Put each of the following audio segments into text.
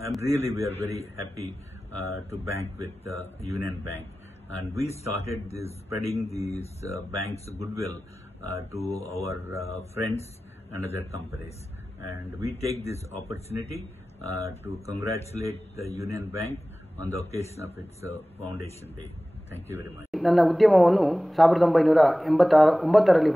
I'm really we are very happy uh, to bank with uh, Union Bank, and we started this spreading these uh, banks goodwill uh, to our uh, friends and other companies. And we take this opportunity uh, to congratulate the Union Bank on the occasion of its uh, foundation day. Thank you very much. ನನ್ನ ಉದ್ಯಮವನ್ನು ಸಾವಿರದ ಒಂಬೈನೂರ ಎಂಬತ್ತಾರ ಒಂಬತ್ತರಲ್ಲಿ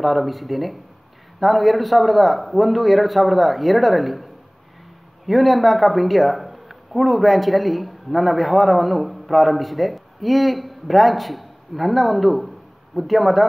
ಪ್ರಾರಂಭಿಸಿದ್ದೇನೆ ನಾನು ಎರಡು ಸಾವಿರದ ಒಂದು ಎರಡು ಸಾವಿರದ ಎರಡರಲ್ಲಿ ಯೂನಿಯನ್ ಬ್ಯಾಂಕ್ ಆಫ್ ಇಂಡಿಯಾ ಕೂಳು ಬ್ರ್ಯಾಂಚಿನಲ್ಲಿ ನನ್ನ ವ್ಯವಹಾರವನ್ನು ಪ್ರಾರಂಭಿಸಿದೆ ಈ ಬ್ರ್ಯಾಂಚ್ ನನ್ನ ಒಂದು ಉದ್ಯಮದ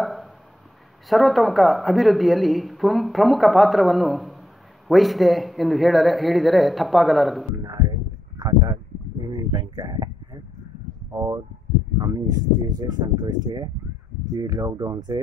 ಸರ್ವತೋಮುಖ ಅಭಿವೃದ್ಧಿಯಲ್ಲಿ ಪ್ರಮ್- ಪ್ರಮುಖ ಪಾತ್ರವನ್ನು ವಹಿಸಿದೆ ಎಂದು ಹೇಳರೆ ಹೇಳಿದರೆ ತಪ್ಪಾಗಲಾರದು हमारे खाता यूनियन बैंक का है है। और हम इस चीज़ से संतुष्ट है कि लॉकडाउन से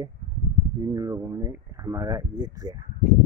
इन लोगों ने हमारा ये किया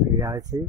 इलाज से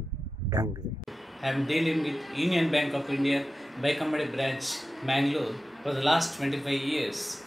ढंग से I am dealing with Union Bank of India, Baikamade branch, Mangalore, for the last 25 years.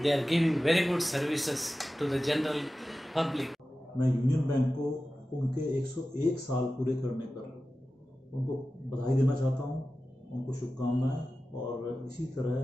They are giving very good services to the general public. मैं यूनियन बैंक को उनके 101 साल पूरे करने पर उनको बधाई देना चाहता हूँ उनको शुभकामनाएँ और इसी तरह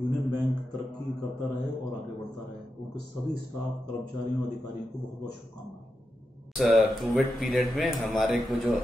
यूनियन बैंक तरक्की करता रहे और आगे बढ़ता रहे उनके सभी स्टाफ कर्मचारियों अधिकारियों को बहुत बहुत शुभकामनाएँ कोविड पीरियड में हमारे को जो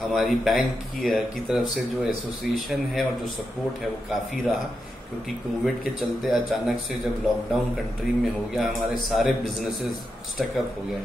हमारी बैंक की, की तरफ़ से जो एसोसिएशन है और जो सपोर्ट है वो काफ़ी रहा क्योंकि कोविड के चलते अचानक से जब लॉकडाउन कंट्री में हो गया हमारे सारे बिजनेसेस स्टकअप हो गए।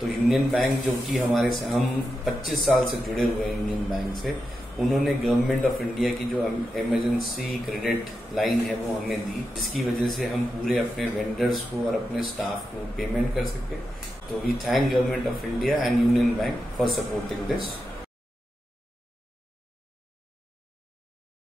तो यूनियन बैंक जो कि हमारे से हम 25 साल से जुड़े हुए हैं यूनियन बैंक से उन्होंने गवर्नमेंट ऑफ़ इंडिया की जो इमरजेंसी क्रेडिट लाइन है वो हमें दी जिसकी वजह से हम पूरे अपने वेंडर्स को और अपने स्टाफ को पेमेंट कर सके तो we thank government of India and Union Bank for supporting this